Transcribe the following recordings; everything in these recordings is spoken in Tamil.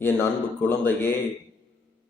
என் அன்பு குழந்தையே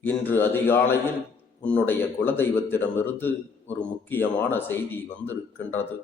இன்று அதிகாலையில் உன்னுடைய குலதெய்வத்திடமிருந்து ஒரு முக்கியமான செய்தி வந்திருக்கின்றது.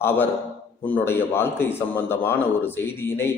அவர் உன்னுடைய வாழ்க்கை சம்பந்தமான ஒரு செய்தியினை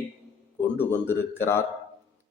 கொண்டு வந்திருக்கிறார்.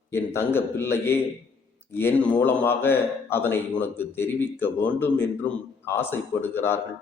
என் தங்க பிள்ளையே என் மூலமாக அதனை உனக்கு தெரிவிக்க வேண்டும் என்றும் ஆசைப்படுகிறார்கள்.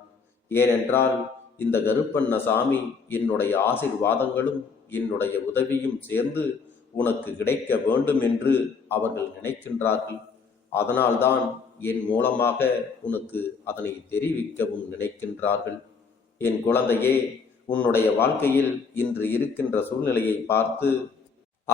ஏனென்றால் இந்த கருப்பண்ண சாமி என்னுடைய ஆசிர்வாதங்களும் என்னுடைய உதவியும் சேர்ந்து உனக்கு கிடைக்க வேண்டும் என்று அவர்கள் நினைக்கின்றார்கள். அதனால்தான் என் மூலமாக உனக்கு அதனை தெரிவிக்கவும் நினைக்கின்றார்கள். என் குழந்தையே உன்னுடைய வாழ்க்கையில் இன்று இருக்கின்ற சூழ்நிலையை பார்த்து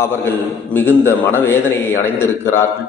அவர்கள் மிகுந்த மனவேதனையை அடைந்திருக்கிறார்கள்.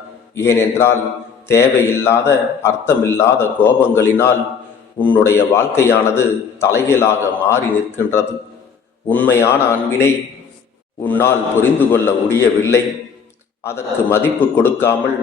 ஏனென்றால் தேவையில்லாத அர்த்தமில்லாத கோபங்களினால் உன்னுடைய வாழ்க்கையானது தலைகீழாக மாறி நிற்கின்றது. உண்மையான அன்பினை உன்னால் புரிந்து கொள்ள முடியவில்லை. அதற்கு மதிப்பு கொடுக்காமல்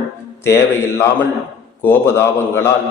தேவையில்லாமல் கோபதாபங்களால்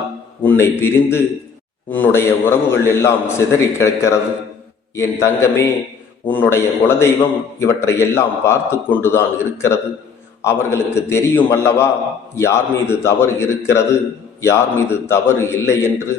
உன்னை பிரிந்து உன்னுடைய உறவுகள் எல்லாம் சிதறி கிடக்கிறது. என் தங்கமே உன்னுடைய குலதெய்வம் இவற்றை எல்லாம் பார்த்து கொண்டுதான் இருக்கிறது. அவர்களுக்கு தெரியும் அல்லவா யார் மீது தவறு இருக்கிறது யார் மீது தவறு இல்லை என்று.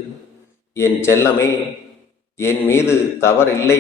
என் செல்லமே என் மீது தவறில்லை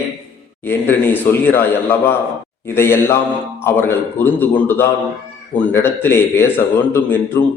என்று நீ சொல்கிறாய் அல்லவா? இதையெல்லாம் அவர்கள் புரிந்து கொண்டுதான் உன்னிடத்திலே பேச வேண்டும் என்றும்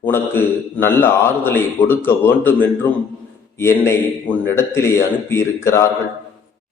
உனக்கு நல்ல ஆறுதலை கொடுக்க வேண்டும் என்றும் என்னை உன்னிடத்திலே அனுப்பியிருக்கிறார்கள்.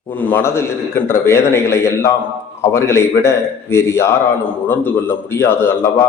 உன் மனதில் இருக்கின்ற வேதனைகளை எல்லாம் அவர்களை விட வேறு யாராலும் உணர்ந்து கொள்ள முடியாது அல்லவா?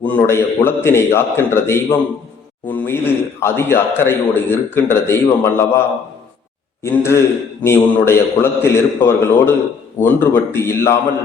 உன்னுடைய குலத்தினை காக்கின்ற தெய்வம் உன் மீது அதிக அக்கறையோடு இருக்கின்ற தெய்வம் அல்லவா? இன்று நீ உன்னுடைய குலத்தில் இருப்பவர்களோடு ஒன்றுபட்டு இல்லாமல்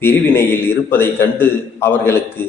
பிரிவினையில் இருப்பதைக் கண்டு அவர்களுக்கு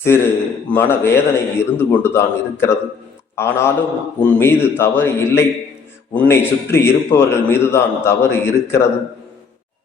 சிறு மனவேதனை இருந்து கொண்டுதான் இருக்கிறது. ஆனாலும் உன் மீது தவறு இல்லை. உன்னை சுற்றி இருப்பவர்கள் மீதுதான் தவறு இருக்கிறது.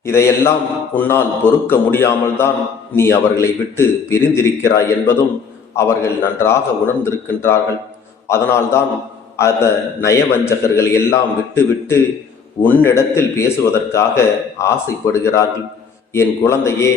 இதையெல்லாம் உன்னால் பொறுக்க முடியாமல் தான் நீ அவர்களை விட்டு பிரிந்திருக்கிறாய் என்பதும் அவர்கள் நன்றாக உணர்ந்திருக்கின்றார்கள். அதனால்தான் அந்த நயவஞ்சகர்கள் எல்லாம் விட்டுவிட்டு உன்னிடத்தில் பேசுவதற்காக ஆசைப்படுகிறார்கள். என் குழந்தையே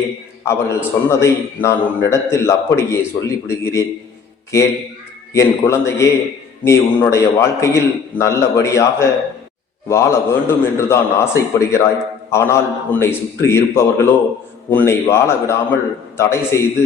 அவர்கள் சொன்னதை நான் உன்னிடத்தில் அப்படியே சொல்லிவிடுகிறேன். கேள் என் குழந்தையே நீ உன்னுடைய வாழ்க்கையில் நல்லபடியாக வாழ வேண்டும் என்றுதான் ஆசைப்படுகிறாய். ஆனால் உன்னை சுற்றி இருப்பவர்களோ உன்னை வாழ விடாமல் தடை செய்து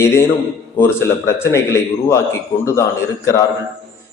ஏதேனும் ஒரு சில பிரச்சனைகளை உருவாக்கி கொண்டுதான் இருக்கிறார்கள்.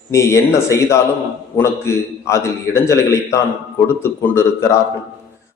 நீ என்ன செய்தாலும் உனக்கு அதில் இடைஞ்சலைகளைத்தான் கொடுத்து கொண்டிருக்கிறார்கள்.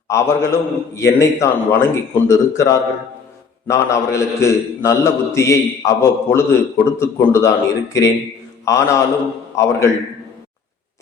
அவர்களும் என்னைத்தான் வணங்கி கொண்டிருக்கிறார்கள். நான் அவர்களுக்கு நல்ல புத்தியை அவ்வப்பொழுது கொடுத்து கொண்டுதான் இருக்கிறேன். ஆனாலும் அவர்கள்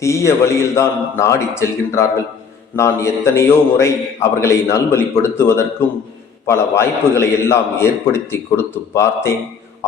தீய வழியில்தான் நாடி செல்கின்றார்கள். நான் எத்தனையோ முறை அவர்களை நல்வழிப்படுத்துவதற்கும் பல வாய்ப்புகளை எல்லாம் ஏற்படுத்தி கொடுத்து பார்த்தேன்.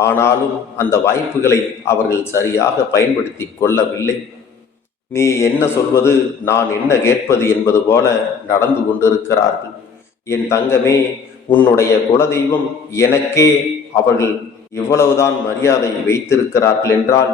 ஆனாலும் அந்த வாய்ப்புகளை அவர்கள் சரியாக பயன்படுத்தி கொள்ளவில்லை. நீ என்ன சொல்வது நான் என்ன கேட்பது என்பது போல நடந்து கொண்டிருக்கிறார்கள். என் தங்கமே உன்னுடைய குலதெய்வம் எனக்கே அவர்கள் இவ்வளவுதான் மரியாதை வைத்திருக்கிறார்கள் என்றால்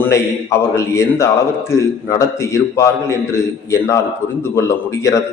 உன்னை அவர்கள் எந்த அளவிற்கு நடத்தி இருப்பார்கள் என்று என்னால் புரிந்து கொள்ள முடிகிறது.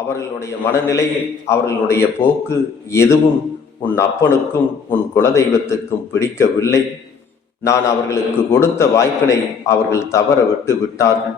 அவர்களுடைய மனநிலை அவர்களுடைய போக்கு எதுவும் உன் அப்பனுக்கும் உன் குலதெய்வத்துக்கும் பிடிக்கவில்லை. நான் அவர்களுக்கு கொடுத்த வாய்ப்பினை அவர்கள் தவற விட்டு விட்டார்கள்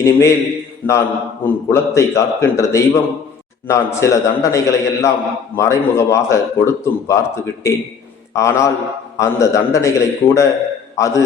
இனிமேல் நான் உன் குலத்தை காக்கின்ற தெய்வம். நான் சில தண்டனைகளை எல்லாம் மறைமுகமாக கொடுத்தும் பார்த்து விட்டேன். ஆனால் அந்த தண்டனைகளை கூட அது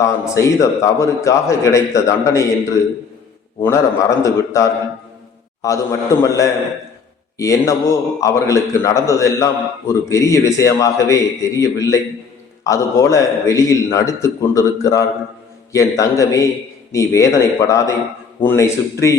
தான் செய்த தவறுக்காக கிடைத்த தண்டனை என்று உணர மறந்து விட்டார்கள் அது மட்டுமல்ல என்னவோ அவர்களுக்கு நடந்ததெல்லாம் ஒரு பெரிய விஷயமாகவே தெரியவில்லை. அதுபோல வெளியில் நடித்து கொண்டிருக்கிறார்கள். என் தங்கமே நீ வேதனைப்படாதே. உன்னை சுற்றி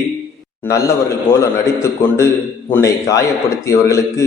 நல்லவர்கள் போல நடித்து கொண்டு உன்னை காயப்படுத்தியவர்களுக்கு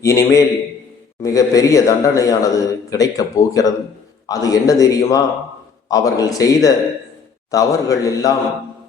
இனிமேல் மிக பெரிய தண்டனையானது கிடைக்கப் போகிறது. அது என்ன தெரியுமா? அவர்கள் செய்த தவறுகள் எல்லாம்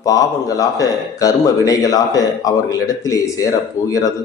பாவங்களாக கர்ம வினைகளாக அவர்களிடத்திலே சேரப்போகிறது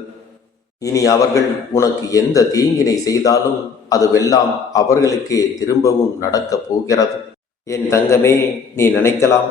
இனி அவர்கள் உனக்கு எந்த தீங்கினை செய்தாலும் அதுவெல்லாம் அவர்களுக்கே திரும்பவும் நடக்கப் போகிறது. என் தங்கமே நீ நினைக்கலாம்.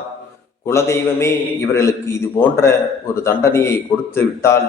குலதெய்வமே இவர்களுக்கு இது போன்ற ஒரு தண்டனையை கொடுத்து விட்டால்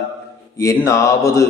என்ன ஆவது?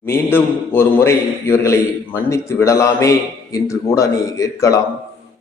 மீண்டும் ஒரு முறை இவர்களை மன்னித்து விடலாமே என்று கூட நீ கேட்கலாம்.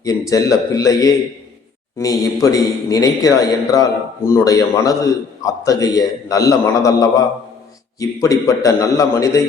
என் செல்ல பிள்ளையே நீ இப்படி நினைக்கிறாய் என்றால் உன்னுடைய மனது அத்தகைய நல்ல மனதல்லவா? இப்படிப்பட்ட நல்ல மனிதை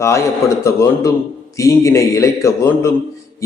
காயப்படுத்த வேண்டும் தீங்கினை இழைக்க வேண்டும்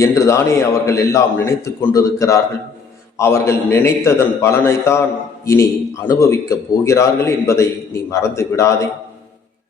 என்றுதானே அவர்கள் எல்லாம் நினைத்து கொண்டிருக்கிறார்கள். அவர்கள் நினைத்ததன் பலனைத்தான் இனி அனுபவிக்கப் போகிறார்கள் என்பதை நீ மறந்து விடாதே.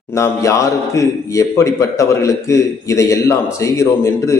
நாம் யாருக்கு எப்படிப்பட்டவர்களுக்கு இதையெல்லாம் செய்கிறோம் என்று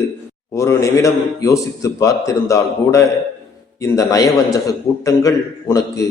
ஒரு நிமிடம் யோசித்து பார்த்திருந்தால் கூட இந்த நயவஞ்சக கூட்டங்கள் உனக்கு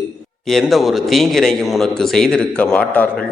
எந்த ஒரு தீங்கினையும் உனக்கு செய்திருக்க மாட்டார்கள்.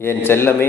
என் செல்லமே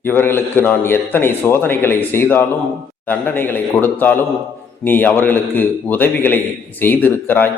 இவர்களுக்கு நான் எத்தனை சோதனைகளை செய்தாலும் தண்டனைகளை கொடுத்தாலும் நீ அவர்களுக்கு உதவிகளை செய்திருக்கிறாய்.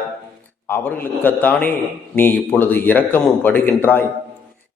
அவர்களுக்குத்தானே நீ இப்பொழுது இரக்கமும் படுகின்றாய்.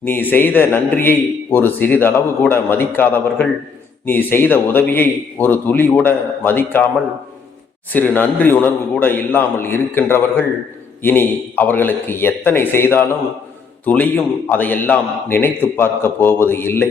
நீ செய்த நன்றியை ஒரு சிறிதளவு கூட மதிக்காதவர்கள் நீ செய்த உதவியை ஒரு துளி கூட மதிக்காமல் சிறு நன்றி உணர்வு கூட இல்லாமல் இருக்கின்றவர்கள் இனி அவர்களுக்கு எத்தனை செய்தாலும் துளியும் அதையெல்லாம் நினைத்து பார்க்க போவது இல்லை.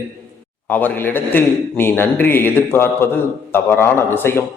அவர்களிடத்தில் நீ நன்றியை எதிர்பார்ப்பது தவறான விஷயம்.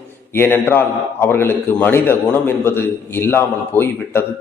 ஏனென்றால் அவர்களுக்கு மனித குணம் என்பது இல்லாமல் போய்விட்டது.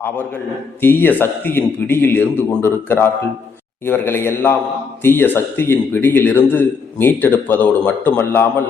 அவர்கள் தீய சக்தியின் பிடியில் இருந்து கொண்டிருக்கிறார்கள். இவர்களை எல்லாம் தீய சக்தியின் பிடியில் இருந்து மீட்டெடுப்பதோடு மட்டுமல்லாமல்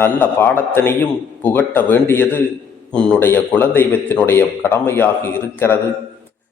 நல்ல பாடத்தினையும் புகட்ட வேண்டியது உன்னுடைய குலதெய்வத்தினுடைய கடமையாக இருக்கிறது.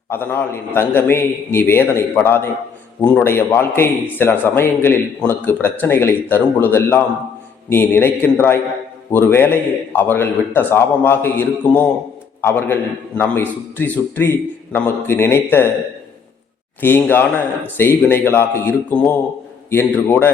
அதனால் என் தங்கமே நீ வேதனைப்படாதே. உன்னுடைய வாழ்க்கை சில சமயங்களில் உனக்கு பிரச்சனைகளை தரும் பொழுதெல்லாம் நீ நினைக்கின்றாய் ஒருவேளை அவர்கள் விட்ட சாபமாக இருக்குமோ? அவர்கள் நம்மை சுற்றி சுற்றி நமக்கு நினைத்த தீங்கான செய்வினைகளாக இருக்குமோ? என்று கூட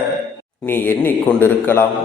நீ எண்ணிக்கொண்டிருக்கலாம்.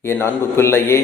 என் அன்பு பிள்ளையே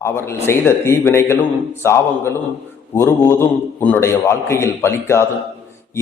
அவர்கள் செய்த தீவினைகளும் சாபங்களும் ஒருபோதும் உன்னுடைய வாழ்க்கையில் பலிக்காது.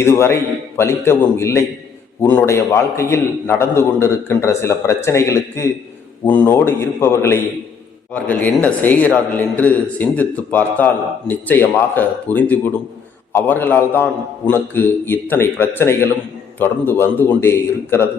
இதுவரை பலிக்கவும் இல்லை. உன்னுடைய வாழ்க்கையில் நடந்து கொண்டிருக்கின்ற சில பிரச்சனைகளுக்கு உன்னோடு இருப்பவர்களை அவர்கள் என்ன செய்கிறார்கள் என்று சிந்தித்து பார்த்தால் நிச்சயமாக புரிந்துவிடும். அவர்களால் தான் உனக்கு இத்தனை பிரச்சனைகளும் தொடர்ந்து வந்து கொண்டே இருக்கிறது.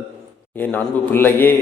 என் அன்பு பிள்ளையே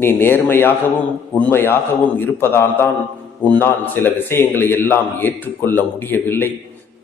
நீ நேர்மையாகவும் உண்மையாகவும் இருப்பதால் தான் உன்னால் சில விஷயங்களை எல்லாம் ஏற்றுக்கொள்ள முடியவில்லை.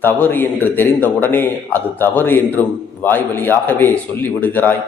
தவறு என்று தெரிந்தவுடனே அது தவறு என்றும் வாய் வழியாகவே சொல்லிவிடுகிறாய்.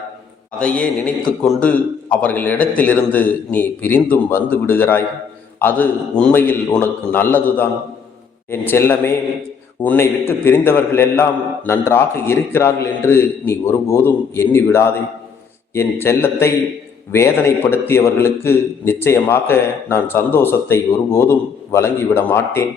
அதையே நினைத்து கொண்டு அவர்களிடத்திலிருந்து நீ பிரிந்தும் வந்து விடுகிறாய். அது உண்மையில் உனக்கு நல்லதுதான். என் செல்லமே உன்னை விட்டு பிரிந்தவர்கள் எல்லாம் நன்றாக இருக்கிறார்கள் என்று நீ ஒருபோதும் எண்ணி விடாதே. என் செல்லத்தை வேதனைப்படுத்தியவர்களுக்கு நிச்சயமாக நான் சந்தோஷத்தை ஒருபோதும் வழங்கிவிட மாட்டேன்.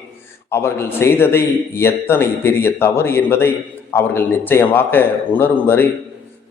அவர்கள் செய்ததை எத்தனை பெரிய தவறு என்பதை அவர்கள் நிச்சயமாக உணரும் வரை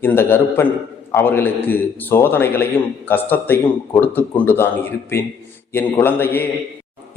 இந்த கருப்பன் அவர்களுக்கு சோதனைகளையும் கஷ்டத்தையும் கொடுத்து கொண்டுதான் இருப்பேன். என் குழந்தையே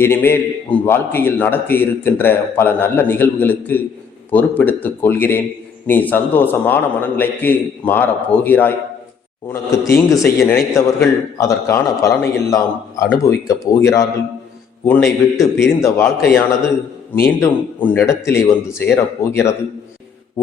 இனிமேல் உன் வாழ்க்கையில் நடக்க இருக்கின்ற பல நல்ல நிகழ்வுகளுக்கு பொறுப்பெடுத்துக் கொள்கிறேன். நீ சந்தோஷமான மனநிலைக்கு மாறப் போகிறாய். உனக்கு தீங்கு செய்ய நினைத்தவர்கள் அதற்கான பலனை எல்லாம் அனுபவிக்கப் போகிறார்கள். உன்னை விட்டு பிரிந்த வாழ்க்கையானது மீண்டும் உன்னிடத்திலே வந்து சேரப் போகிறது.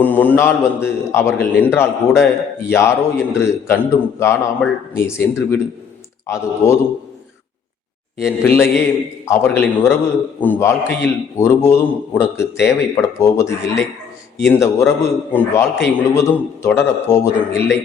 உன் முன்னால் வந்து அவர்கள் நின்றால் கூட யாரோ என்று கண்டும் காணாமல் நீ சென்று விடு அது போதும். என் பிள்ளையே அவர்களின் உறவு உன் வாழ்க்கையில் ஒருபோதும் உனக்கு தேவைப்பட போவது இல்லை. இந்த உறவு உன் வாழ்க்கை முழுவதும் தொடரப் போவதும் இல்லை.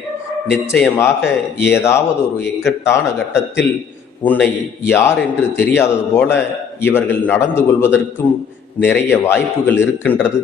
நிச்சயமாக ஏதாவது ஒரு இக்கட்டான கட்டத்தில் உன்னை யார் என்று தெரியாதது போல இவர்கள் நடந்து கொள்வதற்கும் நிறைய வாய்ப்புகள் இருக்கின்றது.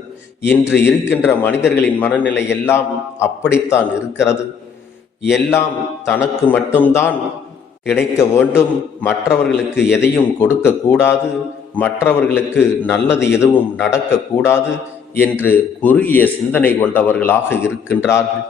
இன்று இருக்கின்ற மனிதர்களின் மனநிலை எல்லாம் அப்படித்தான் இருக்கிறது. எல்லாம் தனக்கு மட்டும்தான் கிடைக்க வேண்டும். மற்றவர்களுக்கு எதையும் கொடுக்க கூடாது. மற்றவர்களுக்கு நல்லது எதுவும் நடக்கக்கூடாது என்று குறுகிய சிந்தனை கொண்டவர்களாக இருக்கின்றார்கள்.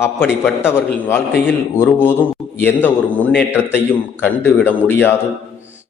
அப்படிப்பட்டவர்களின் வாழ்க்கையில் ஒருபோதும் எந்த ஒரு முன்னேற்றத்தையும் கண்டுவிட முடியாது.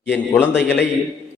என் குழந்தைகளை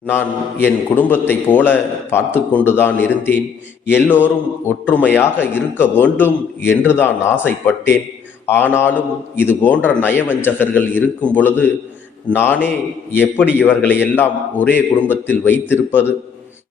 நான் என் குடும்பத்தைப் போல பார்த்து கொண்டுதான் இருந்தேன். எல்லோரும் ஒற்றுமையாக இருக்க வேண்டும் என்றுதான் ஆசைப்பட்டேன். ஆனாலும் இது போன்ற நயவஞ்சகர்கள் இருக்கும் பொழுது நானே எப்படி இவர்களை எல்லாம் ஒரே குடும்பத்தில் வைத்திருப்பது?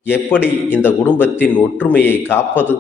எப்படி இந்த குடும்பத்தின் ஒற்றுமையை காப்பது?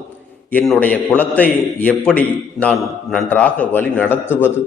என்னுடைய குலத்தை எப்படி நான் நன்றாக வழி நடத்துவது?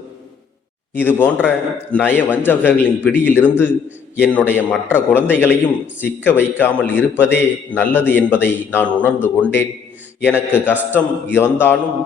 இது போன்ற நய வஞ்சகர்களின் பிடியிலிருந்து என்னுடைய மற்ற குழந்தைகளையும் சிக்க வைக்காமல் இருப்பதே நல்லது என்பதை நான் உணர்ந்து கொண்டேன். எனக்கு கஷ்டம் வந்தாலும்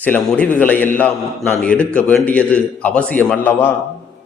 சில முடிவுகளை எல்லாம் நான் எடுக்க வேண்டியது அவசியம் அல்லவா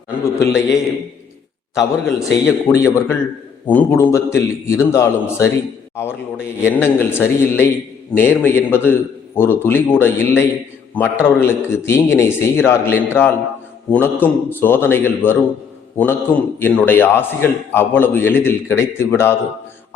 அன்பு பிள்ளையே தவறுகள் செய்யக்கூடியவர்கள் உன் குடும்பத்தில் இருந்தாலும் சரி அவர்களுடைய எண்ணங்கள் சரியில்லை நேர்மை என்பது ஒரு துளி கூட இல்லை. மற்றவர்களுக்கு தீங்கினை செய்கிறார்கள் என்றால் உனக்கும் சோதனைகள் வரும். உனக்கும் என்னுடைய ஆசிகள் அவ்வளவு எளிதில் கிடைத்து விடாது.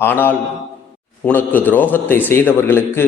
ஆனால் உனக்கு துரோகத்தை செய்தவர்களுக்கு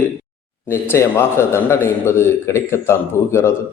நிச்சயமாக தண்டனை என்பது கிடைக்கத்தான் போகிறது.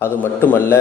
அது மட்டுமல்ல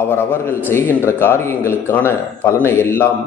அவரவர்கள் செய்கின்ற காரியங்களுக்கான பலனை எல்லாம்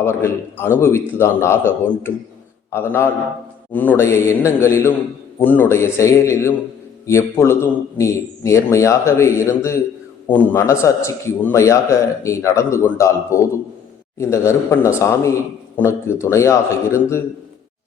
அவர்கள் அனுபவித்துதான் ஆக வேண்டும். அதனால் உன்னுடைய எண்ணங்களிலும் உன்னுடைய செயலிலும் எப்பொழுதும் நீ நேர்மையாகவே இருந்து உன் மனசாட்சிக்கு உண்மையாக நீ நடந்து கொண்டால் போதும். இந்த கருப்பண்ண சாமி உனக்கு துணையாக இருந்து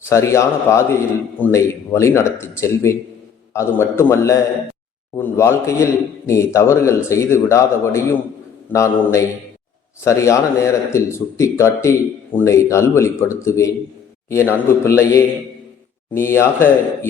சரியான பாதையில் உன்னை வழிநடத்தி செல்வேன். அது மட்டுமல்ல உன் வாழ்க்கையில் நீ தவறுகள் செய்து விடாதபடியும் நான் உன்னை சரியான நேரத்தில் சுட்டிக்காட்டி உன்னை நல்வழிப்படுத்துவேன். என் அன்பு பிள்ளையே நீயாக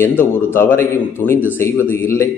எந்த ஒரு தவறையும் துணிந்து செய்வது இல்லை.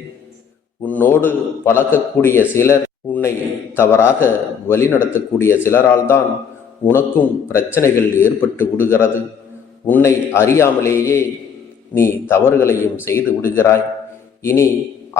உன்னோடு பழக்கக்கூடிய சிலர் உன்னை தவறாக வழிநடத்தக்கூடிய சிலரால் தான் உனக்கும் பிரச்சனைகள் ஏற்பட்டு விடுகிறது. உன்னை அறியாமலேயே நீ தவறுகளையும் செய்து விடுகிறாய். இனி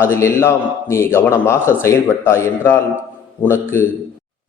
அதிலெல்லாம் நீ கவனமாக செயல்பட்டாய் என்றால் உனக்கு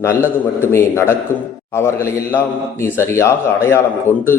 நல்லது மட்டுமே நடக்கும். அவர்களையெல்லாம் நீ சரியாக அடையாளம் கொண்டு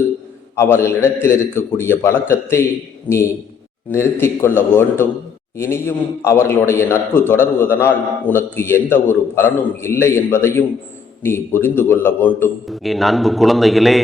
அவர்களிடத்தில் இருக்கக்கூடிய பழக்கத்தை நீ நிறுத்தி கொள்ள வேண்டும். இனியும் அவர்களுடைய நட்பு தொடர்வதனால் உனக்கு எந்த ஒரு பலனும் இல்லை என்பதையும் நீ புரிந்து கொள்ள வேண்டும். என் அன்பு குழந்தைகளே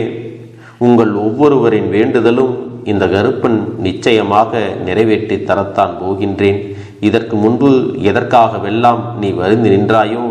உங்கள் ஒவ்வொருவரின் வேண்டுதலும் இந்த கருப்பன் நிச்சயமாக நிறைவேற்றி தரத்தான் போகின்றேன். இதற்கு முன்பு எதற்காகவெல்லாம் நீ வருந்து நின்றாயோ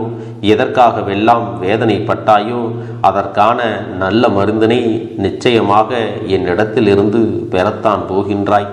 எதற்காகவெல்லாம் வேதனைப்பட்டாயோ அதற்கான நல்ல மருந்தினை நிச்சயமாக என்னிடத்திலிருந்து பெறத்தான் போகின்றாய்.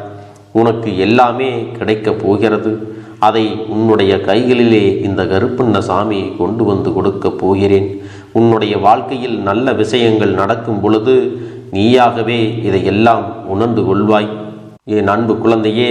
உனக்கு எல்லாமே கிடைக்கப் போகிறது. அதை உன்னுடைய கைகளிலே இந்த கருப்பண்ண சாமி கொண்டு வந்து கொடுக்கப் போகிறேன். உன்னுடைய வாழ்க்கையில் நல்ல விஷயங்கள் நடக்கும் பொழுது நீயாகவே இதையெல்லாம் உணர்ந்து கொள்வாய். என் அன்பு குழந்தையே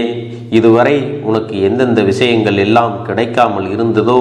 இதுவரை உனக்கு எந்தெந்த விஷயங்கள் எல்லாம் கிடைக்காமல் இருந்ததோ